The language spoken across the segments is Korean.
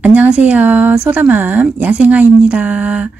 안녕하세요. 소다맘 야생아입니다.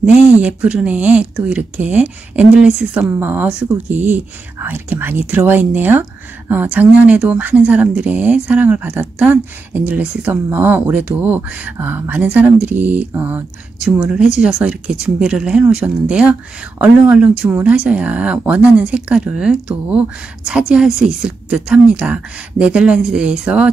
네, 예푸른에. 또 이렇게 Endless Summer 수국이 어, 이렇게 많이 들어와 있네요. 어, 작년에도 많은 사람들의 사랑을 받았던 Endless Summer 올해도 어, 많은 사람들이 어, 주문을 해주셔서 이렇게 준비를 해놓으셨는데요. 얼른 얼른 주문하셔야 원하는 색깔을 또 차지할 수 있을 듯합니다. 네덜란드에서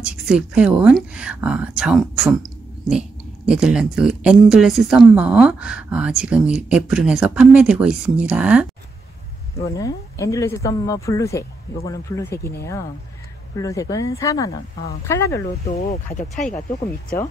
직수입해온 어, 정품. 네. 네덜란드 Endless Summer 어, 지금 예푸른에서 판매되고 있습니다. 이거는 Endless Summer blue색. 요거는 blue색이네요. blue색은 4만원. 어, 칼라별로 또 가격 차이가 조금 있죠.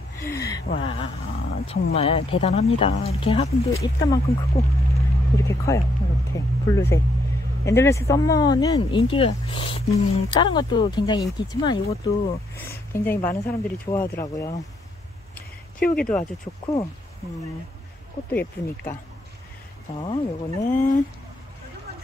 와, 정말 대단합니다. 이렇게 화분도 이따만큼 크고, 이렇게 커요. 이렇게, blue색. Endless Summer는 인기가, 음, 다른 것도 굉장히 인기 있지만, 이것도 굉장히 많은 사람들이 좋아하더라고요. 키우기도 아주 좋고 음, 꽃도 예쁘니까. 어, 요거는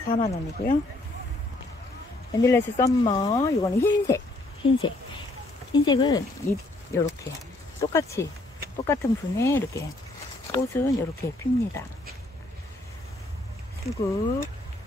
4만원이고요. Endless Summer 요거는 흰색 흰색. 흰색은 잎 요렇게. 똑같이 똑같은 분에 이렇게 꽃은 이렇게 핍니다. 수국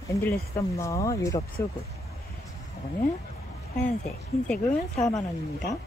Endless Summer 유럽 수국. 이거는 하얀색 흰색은 4만원입니다. 어,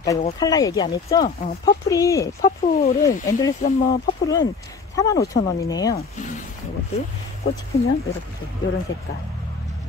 아까 요거 칼라 얘기 안 했죠? 어, purple이, purple은, Endless Summer purple은 45,000원이네요. 음, 요것도 꽃이 피면 이렇게, 요런 색깔.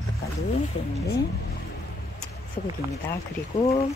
색깔로 되는데, 수국입니다. 그리고,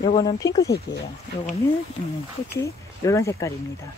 요거는 핑크색이에요. 요거는, 음, 꽃이 요런 색깔입니다.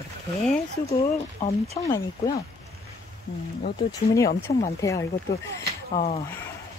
이렇게 수국 엄청 많이 있고요. 음, 이것도 주문이 엄청 많대요. 이것도, 어,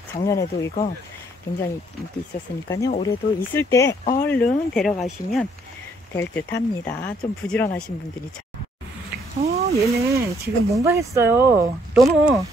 작년에도 이거 굉장히 인기 있었으니까요. 올해도 있을 때 얼른 데려가시면 될 듯 합니다. 좀 부지런하신 분들이 참. 어, 얘는 지금 뭔가 했어요. 너무.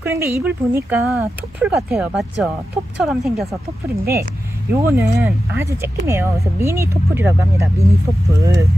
그런데 입을 보니까 토플 같아요. 맞죠? 톱처럼 생겨서 토플인데, 요거는 아주 쬐끼매요. 그래서 미니 토플이라고 합니다. 미니 토플.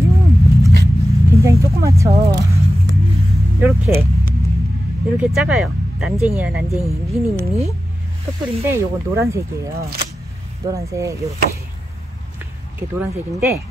음, 굉장히 조그맣죠? 요렇게. 이렇게 작아요. 난쟁이야, 난쟁이. 미니 미니. 커플인데 요건 노란색이에요 노란색 요렇게 이렇게 노란색인데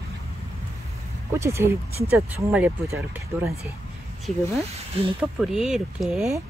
꽃이 제일 진짜 정말 예쁘죠 이렇게 노란색 지금은 미니 터플이 이렇게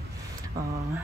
어,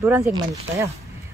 노란색만 있어요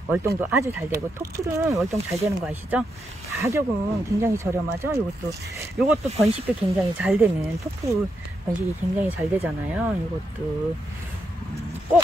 월동도 아주 잘 되고 토플은 월동 잘 되는 거 아시죠? 가격은 굉장히 저렴하죠? 이것도 이것도 번식도 굉장히 잘 되는 토플 번식이 굉장히 잘 되잖아요. 이것도 음, 꼭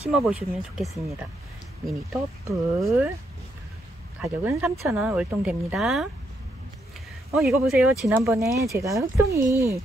심어보시면 좋겠습니다. 미니 터플 가격은 3,000원 월동됩니다. 어 이거 보세요. 지난번에 제가 흑동이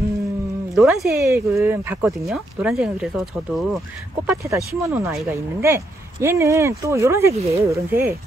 음, 노란색은 봤거든요. 노란색은 그래서 저도 꽃밭에다 심어놓은 아이가 있는데 얘는 또 이런 색이에요. 이런 색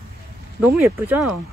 너무 예쁘죠?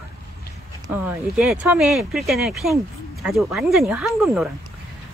어 이게 처음에 필 때는 그냥 아주 완전히 황금 노랑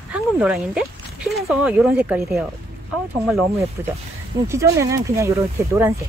황금 노랑인데 피면서 이런 색깔이 돼요. 어 정말 너무 예쁘죠? 음, 기존에는 그냥 이렇게 노란색.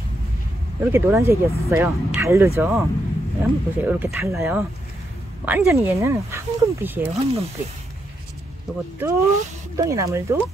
이렇게 노란색이었어요. 다르죠. 한번 보세요. 이렇게 달라요. 완전히 얘는 황금빛이에요 황금빛. 이것도 흑동이 나물도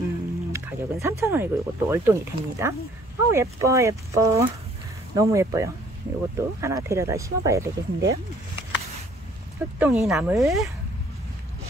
음, 가격은 3,000원이고 이것도 월동이 됩니다. 어 예뻐 예뻐. 너무 예뻐요. 이것도 하나 데려다 심어봐야 되겠는데요. 흑동이 나물.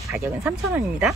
가격은 3,000원입니다.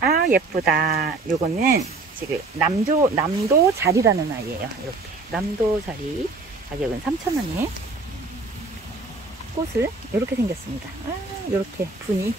아 예쁘다. 요거는 지금 남도 남도 자리라는 아이예요. 이렇게 남도 자리 가격은 3,000원에 꽃을 이렇게 생겼습니다. 아, 이렇게 분이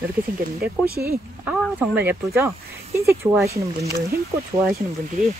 이렇게 생겼는데 꽃이 아 정말 예쁘죠? 흰색 좋아하시는 분들, 흰꽃 좋아하시는 분들이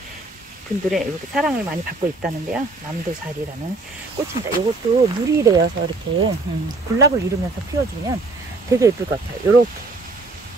분들의 이렇게 사랑을 많이 받고 있다는데요. 남도자리라는 꽃입니다. 이것도 물이 되어서 이렇게 음, 군락을 이루면서 피워주면 되게 예쁠 것 같아요. 이렇게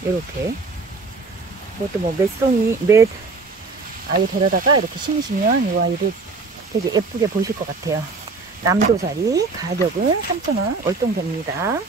이렇게 이것도 뭐 맷송이 맷 아이 데려다가 이렇게 심으시면 이 아이를 되게 예쁘게 보실 것 같아요. 남도자리 가격은 3,000원 월동됩니다.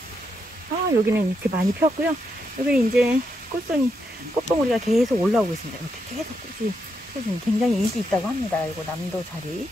아 여기는 이렇게 많이 폈고요. 여기는 이제 꽃송이 꽃봉우리가 계속 올라오고 있습니다. 이렇게 계속 꽃이 펴지는 굉장히 인기 있다고 합니다. 이거 남도자리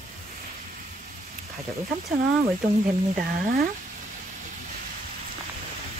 가격은 3,000원 월동이 됩니다.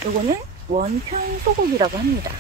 요거는 원평 소국이라고 합니다.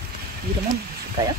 이름 한번 보실까요?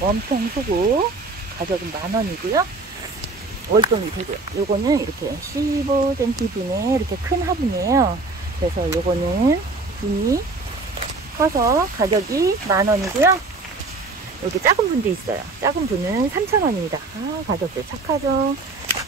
원평 소국 가격은 만원이고요. 월동이 되고요. 요거는 이렇게 15cm 분의 이렇게 큰 화분이에요. 그래서 요거는 분이 커서 가격이 만 원이고요. 여기 작은 분도 있어요. 작은 분은 3,000원입니다. 아, 가격도 착하죠?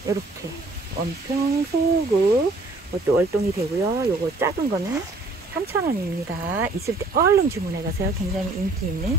이렇게 원평 소구 이것도 월동이 되고요. 요거 작은 거는 3,000원입니다. 있을 때 얼른 주문해 가세요. 굉장히 인기 있는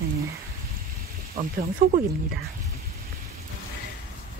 음, 원평 소국입니다.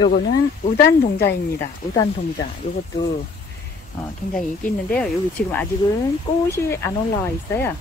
요거는 우단 동자입니다. 우단 동자. 요것도 어, 굉장히 인기 있는데요. 여기 지금 아직은 꽃이 안 올라와 있어요.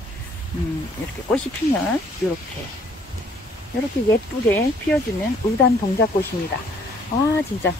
음, 이렇게 꽃이 피면 이렇게 이렇게 예쁘게 피어주는 우단 동자꽃입니다. 아 진짜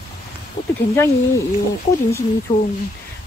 꽃도 굉장히 꽃 인심이 좋은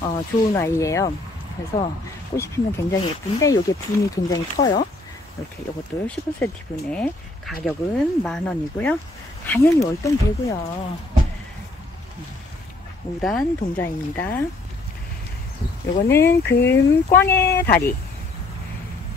어, 좋은 아이예요. 그래서 꽃이 피면 굉장히 예쁜데 이게 분이 굉장히 커요. 이렇게 이것도 15cm 분에 가격은 만 원이고요. 당연히 월동 되고요. 우단 동자입니다. 요거는 금 꽝의 다리.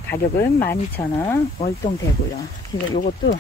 가격은 12,000원. 월동 되고요. 지금 요것도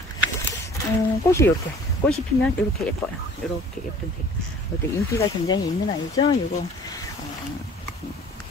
음, 꽃이 이렇게 꽃이 피면 이렇게 예뻐요. 이렇게 예쁜 색. 이것도 인기가 굉장히 있는 아이죠. 요거 어,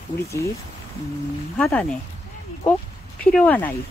우리 집 음, 화단에 꼭 필요한 아이.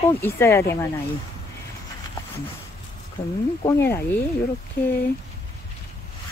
꼭 있어야 될 만한 아이. 음, 금 꽁의 다리 이렇게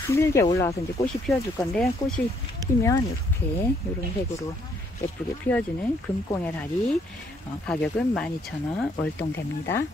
힘들게 올라와서 이제 꽃이 피워줄 건데 꽃이 피면 이렇게 이런 색으로 예쁘게 피워주는 금꽁의 다리 어, 가격은 12,000원 월동됩니다.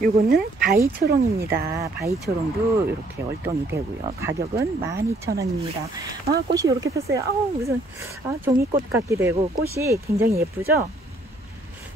요거는 바이초롱입니다. 바이초롱도 이렇게 월동이 되고요. 가격은 12,000원입니다. 아 꽃이 이렇게 폈어요. 아 무슨 아, 종이꽃 같기도 하고 꽃이 굉장히 예쁘죠?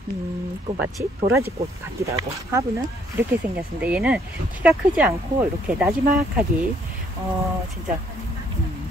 음, 그 마치 도라지 꽃 같기도 하고 화분은 이렇게 생겼습니다. 얘는 키가 크지 않고 이렇게 나지막하게 어 진짜 음,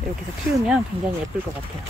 이렇게 해서 키우면 굉장히 예쁠 것 같아요.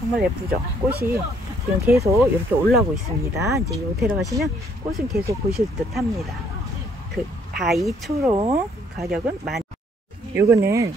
정말 예쁘죠? 꽃이 지금 계속 이렇게 올라오고 있습니다. 이제 요 데려가시면 꽃은 계속 보실 듯 합니다. 그 바이 초롱 가격은 만 요거는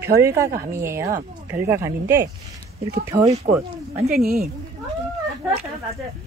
별가감이에요. 별가감인데 이렇게 별꽃 완전히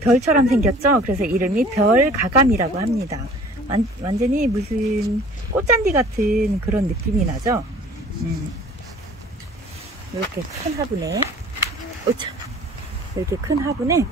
별처럼 생겼죠. 그래서 이름이 별가감이라고 합니다. 완, 완전히 무슨 꽃잔디 같은 그런 느낌이 나죠. 음. 이렇게 큰 화분에 오차 이렇게 큰 화분에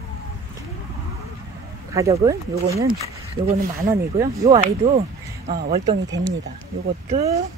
가격은 요거는 요거는 만 원이고요. 요 아이도 어, 월동이 됩니다. 요것도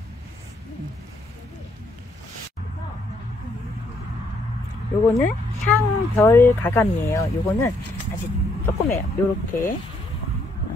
요거는 향별 가감이에요. 요거는 아직 조그매요. 요렇게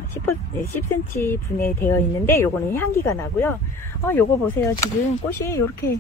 10, 10cm 분에 되어 있는데 요거는 향기가 나고요. 어, 요거 보세요. 지금 꽃이 요렇게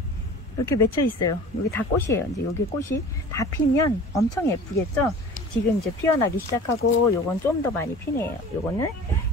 이렇게 맺혀 있어요. 여기 다 꽃이에요. 이제 여기 꽃이 다 피면 엄청 예쁘겠죠? 지금 이제 피어나기 시작하고 요건 좀 더 많이 피네요. 요거는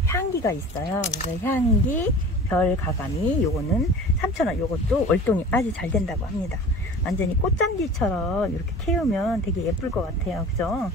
향기가 있어요. 그래서 향기 별 가감이 요거는 3,000원. 요것도 월동이 아주 잘 된다고 합니다. 완전히 꽃잔디처럼 이렇게 키우면 되게 예쁠 것 같아요. 그죠?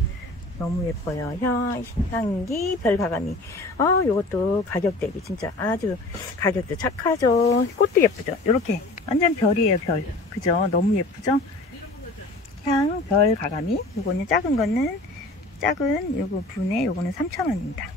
너무 예뻐요. 향, 향기, 별 가감이. 아, 요것도 가격 대비 진짜 아주 가격도 착하죠. 꽃도 예쁘죠? 이렇게 완전 별이에요, 별. 그죠? 너무 예쁘죠? 향, 별 가감이. 요거는 작은 거는 작은 요거 분에 요거는 3,000원입니다.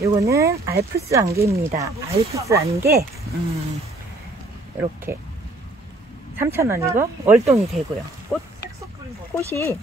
요거는 알프스 안개입니다. 알프스 안개. 음, 이렇게 3,000원이고 월동이 되고요. 꽃, 꽃이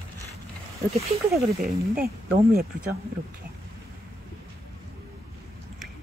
이렇게 핑크색으로 되어 있는데 너무 예쁘죠? 이렇게.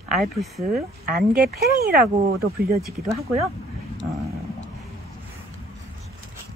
알프스 안개 페랭이라고도 불려지기도 하고요.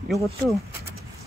어, 요것도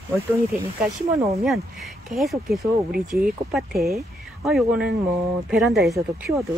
월동이 되니까 심어 놓으면 계속 계속 우리 집 꽃밭에 어, 요거는 뭐 베란다에서도 키워도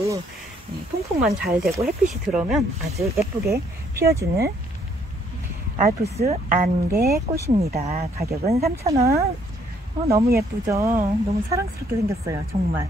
음, 통풍만 잘 되고 햇빛이 들어오면 아주 예쁘게 피어주는 알프스 안개 꽃입니다. 가격은 3,000원. 어, 너무 예쁘죠? 너무 사랑스럽게 생겼어요. 정말.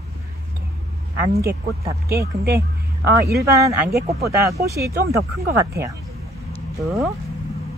안개꽃답게. 근데 어, 일반 안개꽃보다 꽃이 좀 더 큰 것 같아요. 또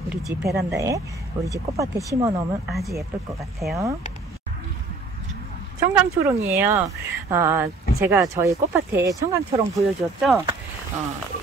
우리 집 베란다에 우리 집 꽃밭에 심어 놓으면 아주 예쁠 것 같아요. 청강초롱이에요. 어, 제가 저희 꽃밭에 청강초롱 보여주었죠. 어,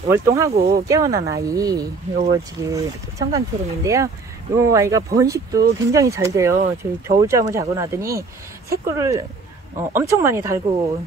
월동하고 깨어난 아이. 요거 지금 청강초롱인데요. 요 아이가 번식도 굉장히 잘 돼요. 저희 겨울잠을 자고 나더니 새꿀을 어, 엄청 많이 달고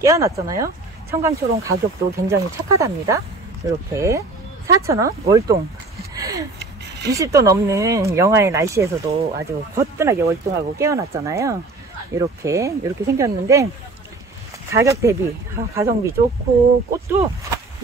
깨어났잖아요. 청강초롱 가격도 굉장히 착하답니다. 이렇게 4,000원 월동 20도 넘는 영하의 날씨에서도 아주 거뜬하게 월동하고 깨어났잖아요. 이렇게 이렇게 생겼는데 가격 대비 아, 가성비 좋고 꽃도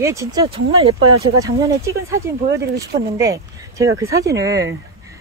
얘 진짜 정말 예뻐요. 제가 작년에 찍은 사진 보여드리고 싶었는데 제가 그 사진을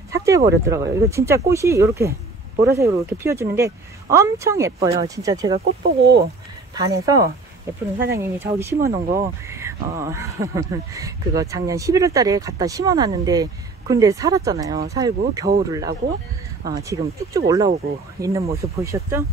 삭제해 버렸더라고요. 이거 진짜 꽃이 이렇게 보라색으로 이렇게 피어주는데 엄청 예뻐요. 진짜 제가 꽃 보고 반해서 예쁜 사장님이 저기 심어 놓은 거 어, 그거 작년 11월 달에 갖다 심어 놨는데 근데 살았잖아요. 살고 겨울을 나고 어, 지금 쭉쭉 올라오고 있는 모습 보셨죠?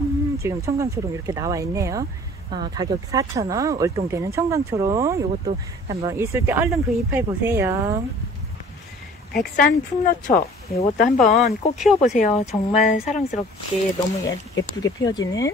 음, 지금 청강초롱 이렇게 나와 있네요. 어, 가격 4,000원 월동되는 청강초롱 이것도 한번 있을 때 얼른 구입해 보세요. 백산 풍노초 이것도 한번 꼭 키워보세요. 정말 사랑스럽게 너무 예, 예쁘게 피어지는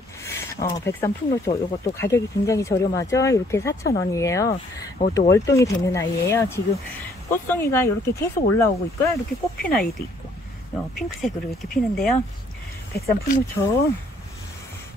어, 백산 풍노초 이것도 가격이 굉장히 저렴하죠. 이렇게 4,000원이에요. 이것도 월동이 되는 아이예요. 지금 꽃송이가 이렇게 계속 올라오고 있고요. 이렇게 꽃핀 아이도 있고 어, 핑크색으로 이렇게 피는데요. 백산 풍노초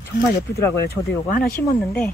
정말 예쁘더라고요. 저도 이거 하나 심었는데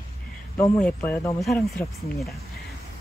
너무 예뻐요. 너무 사랑스럽습니다.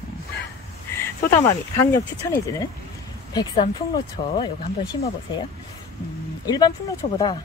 음, 소다마미 강력 추천해주는 백산 풍로초 이거 한번 심어보세요. 음, 일반 풍로초보다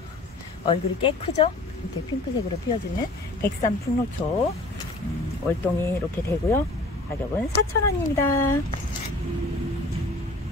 얼굴이 꽤 크죠? 이렇게 핑크색으로 피어지는 백산 풍로초 음, 월동이 이렇게 되고요. 가격은 4,000원입니다.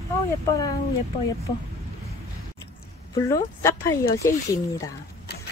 아우 예뻐라 예뻐 예뻐 blue 사파이어 세이지입니다.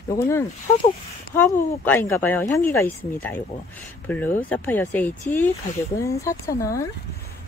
요거는 허브, 허브과인가봐요. 향기가 있습니다. 요거. blue 사파이어 세이지. 가격은 4,000원.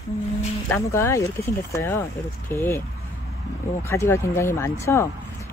음, 나무가 이렇게 생겼어요. 이렇게. 요 가지가 굉장히 많죠?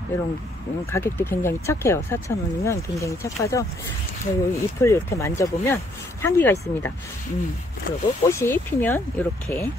이런 음, 가격도 굉장히 착해요. 4,000원이면 굉장히 착하죠? 요 잎을 이렇게 만져보면 향기가 있습니다. 음, 그리고 꽃이 피면 이렇게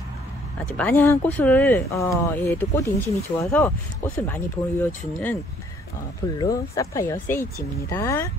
아주 마냥 꽃을 어, 얘도 꽃 인심이 좋아서 꽃을 많이 보여주는 어, blue 사파이어 세이지입니다.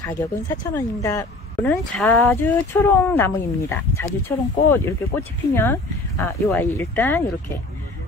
가격은 4,000원입니다. 이거는 자주 초롱 나무입니다. 자주 초롱 꽃 이렇게 꽃이 피면 아, 이 아이 일단 이렇게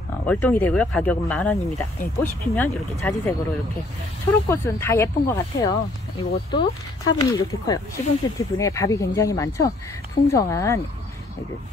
어, 월동이 되고요. 가격은 만 원입니다. 예, 꽃이 피면 이렇게 자주색으로 이렇게 초롱꽃은 다 예쁜 것 같아요. 이것도 화분이 이렇게 커요. 10cm 분에 밥이 굉장히 많죠. 풍성한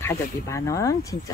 가격이 만 원 진짜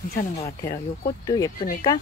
괜찮은 것 같아요. 이 꽃도 예쁘니까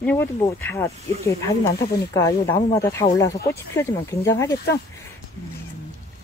이것도 뭐 다 이렇게 밥이 많다 보니까 이 나무마다 다 올라서 꽃이 피어지면 굉장하겠죠? 음,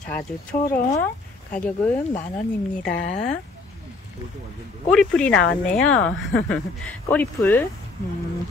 자주 초롱 가격은 만원입니다. 꼬리풀이 나왔네요. 꼬리풀 음,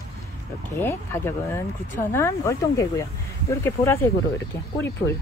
이렇게 가격은 9,000원 월동되고요. 이렇게 보라색으로 이렇게 꼬리풀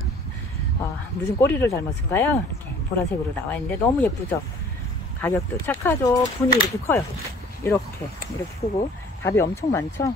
어, 무슨 꼬리를 닮았을까요? 이렇게 보라색으로 나와 있는데 너무 예쁘죠? 가격도 착하죠? 분이 이렇게 커요. 이렇게 이렇게 크고 밥이 엄청 많죠?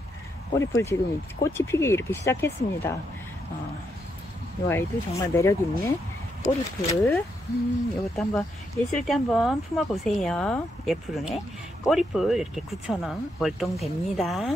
꼬리풀 지금 꽃이 피기 이렇게 시작했습니다. 어, 이 아이도 정말 매력 있는 꼬리풀. 음, 이것도 한번 있을 때 한번 품어보세요. 예쁘르네. 꼬리풀 이렇게 9,000원 월동됩니다.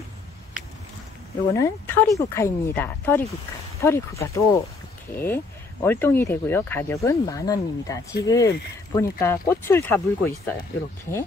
요거는 터리구카입니다. 터리구카. 터리구카도 이렇게 월동이 되고요. 가격은 만원입니다. 지금 보니까 꽃을 다 물고 있어요. 이렇게.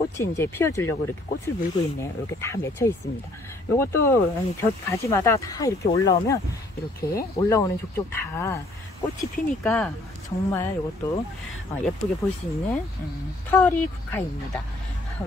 꽃이 이제 피워주려고 이렇게 꽃을 물고 있네요. 이렇게 다 맺혀 있습니다. 이것도 곁 가지마다 다 이렇게 올라오면 이렇게 올라오는 족족 다 꽃이 피니까 정말 이것도 어, 예쁘게 볼 수 있는 음, 털이 국화입니다.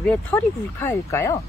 왜 털이 국화일까요?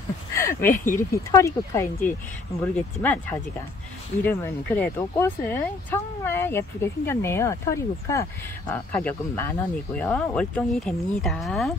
왜 이름이 털이 국화인지 모르겠지만 자지가 이름은 그래도 꽃은 정말 예쁘게 생겼네요. 털이 국화 어, 가격은 만원이고요. 월동이 됩니다.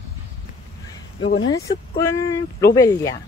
요거는 습근 로벨리아.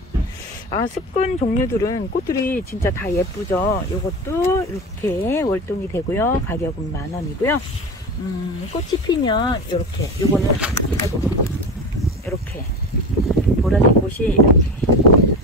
아, 습근 종류들은 꽃들이 진짜 다 예쁘죠. 요것도 이렇게 월동이 되고요. 가격은 만원이고요. 음, 꽃이 피면 이렇게 요거는 아이고 이렇게 보라색 꽃이 이렇게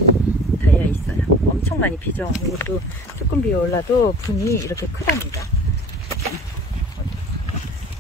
달려 있어요. 엄청 많이 피죠. 이것도 조금 비 올라도 분이 이렇게 크답니다.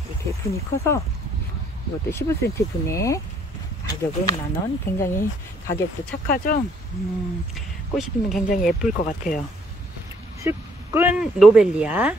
이렇게 분이 커서 이것도 15cm 분에 가격은 만원. 굉장히 가격도 착하죠? 음, 꽃이 피면 굉장히 예쁠 것 같아요. 습근 노벨리아.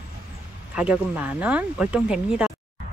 가격은 만원. 월동됩니다.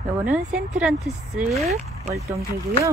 요거는 센트란투스 월동되고요.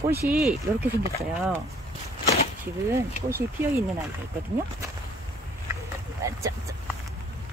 꽃이 이렇게 생겼어요. 지금 꽃이 피어 있는 아이가 있거든요.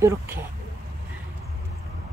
이렇게.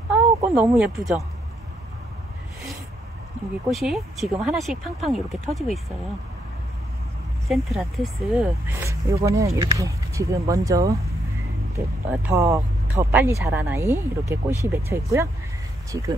아우, 꽃 너무 예쁘죠? 여기 꽃이 지금 하나씩 팡팡 이렇게 터지고 있어요. 센트라트스 요거는 이렇게 지금 먼저 이렇게 어, 더, 더 빨리 자란 아이 이렇게 꽃이 맺혀 있고요. 지금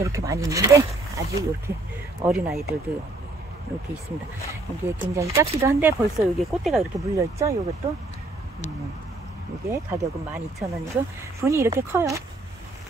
이렇게 많이 있는데 아직 이렇게 어린 아이들도 이렇게 있습니다. 이게 굉장히 작기도 한데 벌써 여기 꽃대가 이렇게 물려 있죠. 이것도 음, 이게 가격은 12,000원이고 분이 이렇게 커요.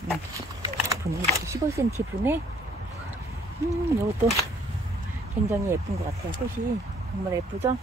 음, 분이 이렇게 15cm 분에 음, 이것도 굉장히 예쁜 것 같아요. 꽃이 정말 예쁘죠?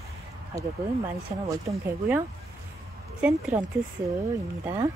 가격은 12,000원 월동 되고요. 센트란트스입니다.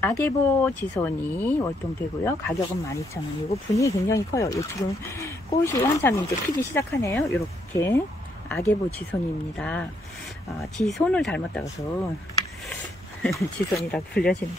아게보 지선이 월동되고요. 가격은 12,000원. 이거 분이 굉장히 커요. 이 지금 꽃이 한참 이제 피기 시작하네요. 이렇게 아게보 지선입니다. 아, 지손을 닮았다고서 지선이라고 불려지는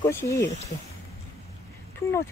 꽃이 이렇게 풍로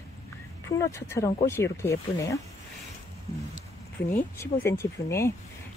풍로초처럼 꽃이 이렇게 예쁘네요. 음, 분이 15cm 분에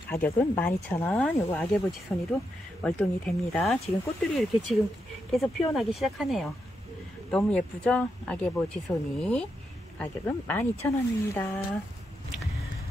가격은 12,000원. 요거 아게보 지선이도 월동이 됩니다. 지금 꽃들이 이렇게 지금 계속 피어나기 시작하네요. 너무 예쁘죠? 아게보 지 손이 가격은 12,000원입니다.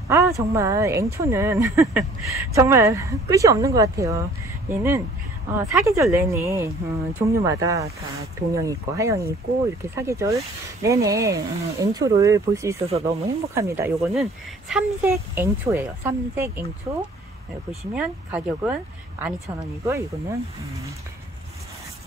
아 정말 앵초는 정말 끝이 없는 것 같아요. 얘는 어, 사계절 내내 어, 종류마다 다 동형이 있고 하형이 있고 이렇게 사계절 내내 어, 앵초를 볼 수 있어서 너무 행복합니다. 요거는 삼색 앵초예요. 삼색 앵초 여기 보시면 가격은 12,000원이고 이거는 음,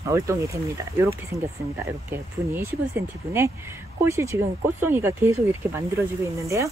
월동이 됩니다. 이렇게 생겼습니다. 이렇게 분이 15cm 분에 꽃이 지금 꽃송이가 계속 이렇게 만들어지고 있는데요.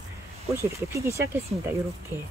꽃이 이렇게 피기 시작했습니다. 이렇게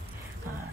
아,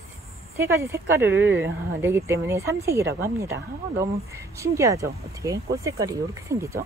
세 가지 색깔을 아, 내기 때문에 삼색이라고 합니다. 아, 너무 신기하죠? 어떻게 꽃 색깔이 이렇게 생기죠?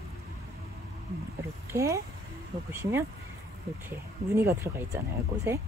음, 이렇게 이거 보시면 이렇게 무늬가 들어가 있잖아요. 꽃에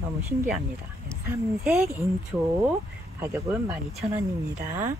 너무 신기합니다. 삼색 앵초 가격은 12,000원입니다.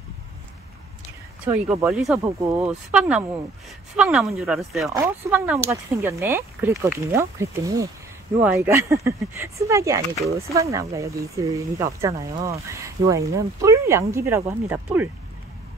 저 이거 멀리서 보고 수박나무, 수박나무인 줄 알았어요. 어, 수박나무 같이 생겼네? 그랬거든요. 그랬더니 요 아이가 수박이 아니고 수박나무가 여기 있을 리가 없잖아요. 요 아이는 뿔 양귀비라고 합니다. 뿔.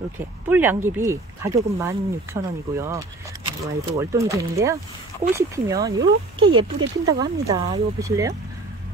이렇게 뿔 양귀비 가격은 16,000원이고요. 요 아이도 월동이 되는데요. 꽃이 피면 이렇게 예쁘게 핀다고 합니다. 이거 보실래요?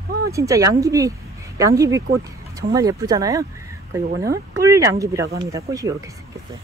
어, 진짜 양귀비, 양귀비 꽃 정말 예쁘잖아요. 그러니까 요거는 뿔 양귀비라고 합니다. 꽃이 이렇게 생겼어요.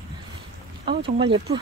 아우 정말 예쁘.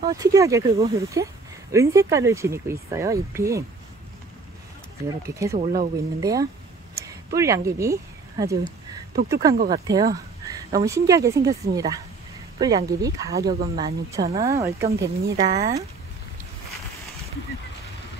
어, 특이하게 그리고 이렇게 은색깔을 지니고 있어요. 잎이 이렇게 계속 올라오고 있는데요. 뿔 양귀비 아주 독특한 것 같아요. 너무 신기하게 생겼습니다. 뿔 양귀비 가격은 16,000원 월동됩니다.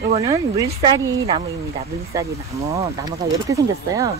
이거는 물사리 나무입니다. 물사리 나무. 나무가 이렇게 생겼어요.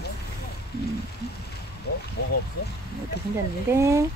없어? 이렇게 생겼는데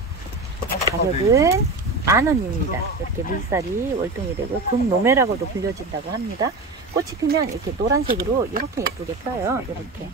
가격은 만 원입니다. 이렇게 물살이 월동이 되고 금노매라고도 불려진다고 합니다. 꽃이 피면 이렇게 노란색으로 이렇게 예쁘게 펴요. 이렇게.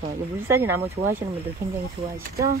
물살이 나무 좋아하시는 분들 굉장히 좋아하시죠?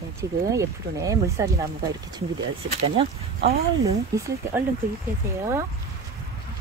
네, 지금 예쁘루네 물살이 나무가 이렇게 준비되어 있으니까요. 얼른 있을 때 얼른 구입하세요.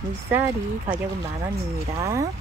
물살이 가격은 만 원입니다.